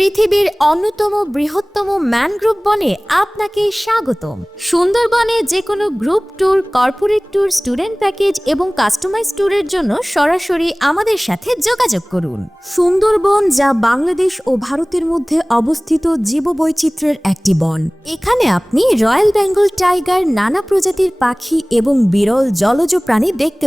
পৃথিবীর অন্যতম বৃহত্তম ম্যানগ্রোভ বনে আপনাকে স্বাগতম। সুন্দরবনে যে কোনো group tour, corporate tour, student package এবং কাস্টমাইজ ট্যুরের জন্য সরাসরি আমাদের সাথে যোগাযোগ করুন। সুন্দরবন যা বাংলাদেশ ও ভারতের মধ্যে অবস্থিত জীববৈচিত্র্যের একটি বন। এখানে আপনি রয়্যাল বেঙ্গল টাইগার, নানা প্রজাতির পাখি এবং বিরল জলজ প্রাণী দেখতে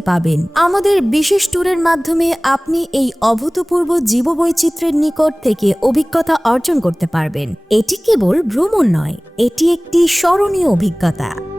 পাবেন। আমাদের বিশেষ ট্যুরের মাধ্যমে আপনি এই অভূতপূর্ব জীববৈচিত্র্যের নিকট থেকে অভিজ্ঞতা অর্জন করতে পারবেন। এটি কেবল ভ্রমণ নয় এটি একটি স্মরণীয় অভিজ্ঞতা।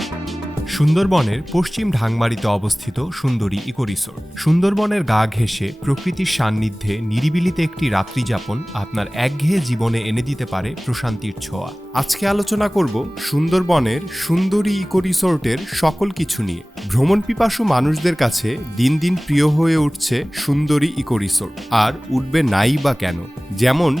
সুন্দরবনের পশ্চিম ঢাংমারিতে অবস্থিত সুন্দরী ইকো রিসোর্ট সুন্দরবনের গা ঘেঁষে প্রকৃতির সান্নিধ্যে নিরিবিলিতে একটি রাত্রিযাপন আপনার একঘেয়ে জীবনে এনে দিতে পারে প্রশান্তির ছোঁয়া। আজকে আলোচনা করব সুন্দরবনের সুন্দরী ইকো রিসোর্টের সকল কিছু নিয়ে। ভ্রমণ পিপাসু মানুষদের কাছে দিন দিন প্রিয় হয়ে উঠছে সুন্দরী ইকো রিসোর্ট আর উঠবে নাই বা কেন? যেমন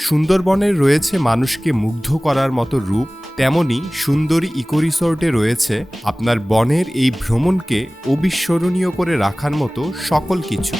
সুন্দরবনের রয়েছে মানুষকে মুগ্ধ করার মতো রূপ তেমনি সুন্দরী ইকো রিসর্টে রয়েছে আপনার বনের এই ভ্রমণকে অবিস্মরণীয় করে রাখার মতো সকল কিছু।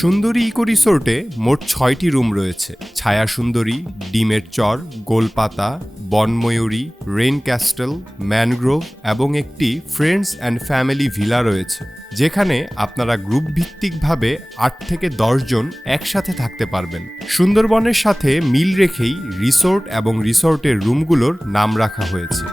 সুন্দরী ইকো রিসোর্টে মোট ছয়টি রুম রয়েছে। ছায়া সুন্দরী ডিমের চর, গোলপাতা, বনময়ূরী, রেইন ক্যাস্টেল, ম্যানগ্রোভ এবং একটি ফ্রেন্ডস অ্যান্ড ফ্যামিলি ভিলা রয়েছে, যেখানে আপনারা গ্রুপ ভিত্তিকভাবে আট থেকে জন একসাথে থাকতে পারবেন। সুন্দরবনের সাথে মিল রেখেই রিসোর্ট এবং রিসোর্টের রুমগুলোর নাম রাখা হয়েছে।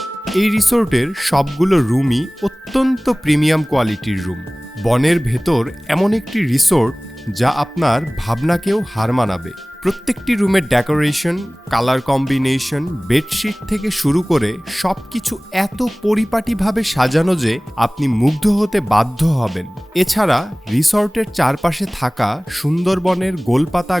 এই রিসোর্টের সবগুলো রুমই অত্যন্ত প্রিমিয়াম কোয়ালিটির রুম। বনের ভেতর এমন একটি রিসোর্ট যা আপনার ভাবনাকেও হার মানাবে। প্রত্যেকটি রুমের ডেকোরেশন, কালার কম্বিনেশন, বেডশিট থেকে শুরু করে সব কিছু এত পরিপাটিভাবে সাজানো যে আপনি মুগ্ধ হতে বাধ্য হবেন। এছাড়া রিসর্টের চারপাশে থাকা সুন্দরবনের গোলপাতা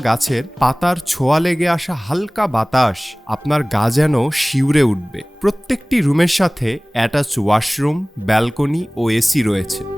গাছের পাতার ছোঁয়া লেগে আসা হালকা বাতাস আপনার গা যেন শিউরে উঠবে। প্রত্যেকটি রুমের সাথে অ্যাটাচ ওয়াশরুম, ব্যালকনি ও এসি রয়েছে।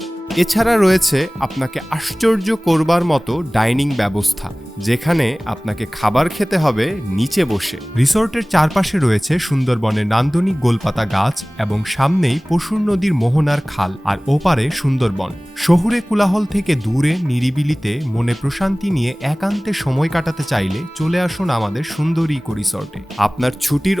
এছাড়া রয়েছে আপনাকে আশ্চর্য করবার মতো ডাইনিং ব্যবস্থা। যেখানে আপনাকে খাবার খেতে হবে নিচে বসে। রিসোর্টের চারপাশে রয়েছে সুন্দরবনের নান্দনিক গোলপাতা গাছ এবং সামনেই পশুর নদীর মোহনার খাল আর ওপারে সুন্দরবন। শহুরে কোলাহল থেকে দূরে নিরিবিলিতে মনে প্রশান্তি নিয়ে একান্তে সময় কাটাতে চাইলে চলে আসুন আমাদের সুন্দরী ইকো রিসোর্টে। আপনার ছুটির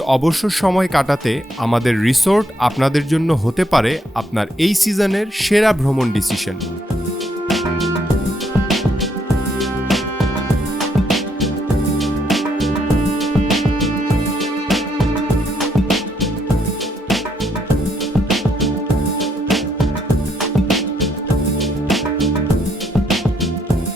অবসর সময় কাটাতে আমাদের রিসোর্ট আপনাদের জন্য হতে পারে আপনার এই সিজনের সেরা ভ্রমণ ডিসিশন।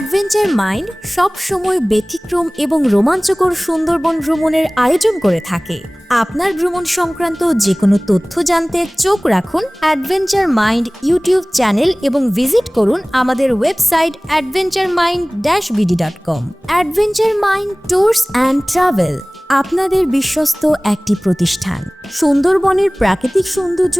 অ্যাডভেঞ্চার মাইন্ড সবসময় ব্যতিক্রম এবং রোমাঞ্চকর সুন্দরবন ভ্রমণের আয়োজন করে থাকে। আপনার ভ্রমণ সংক্রান্ত যে কোনো তথ্য জানতে চোখ রাখুন অ্যাডভেঞ্চার মাইন্ড ইউটিউব চ্যানেল এবং ভিজিট করুন আমাদের website adventure mind dash BD dot com. Adventure mind tours and travel, আপনাদের বিশ্বস্ত একটি প্রতিষ্ঠান। সুন্দরবনের প্রাকৃতিক সৌন্দর্য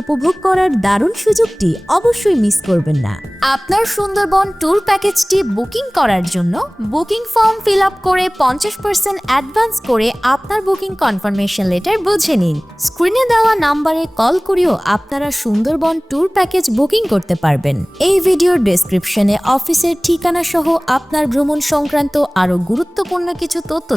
উপভোগ করার দারুণ সুযোগটি অবশ্যই মিস করবেন না। আপনার সুন্দরবন ট্যুর প্যাকেজটি বুকিং করার জন্য বুকিং ফর্ম ফিল আপ করে পঞ্চাশ পার্সেন্ট অ্যাডভান্স করে আপনার বুকিং কনফার্মেশন লেটার বুঝে নিন। স্ক্রিনে দেওয়া নাম্বারে কল করেও আপনারা সুন্দরবন ট্যুর প্যাকেজ বুকিং করতে পারবেন। এই ভিডিওর ডেসক্রিপশনে অফিসের ঠিকানা সহ আপনার ভ্রমণ সংক্রান্ত আরও গুরুত্বপূর্ণ কিছু তথ্য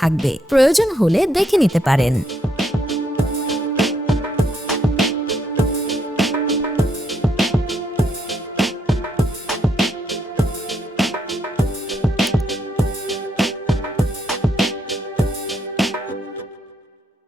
থাকবে। প্রয়োজন হলে দেখে নিতে পারেন।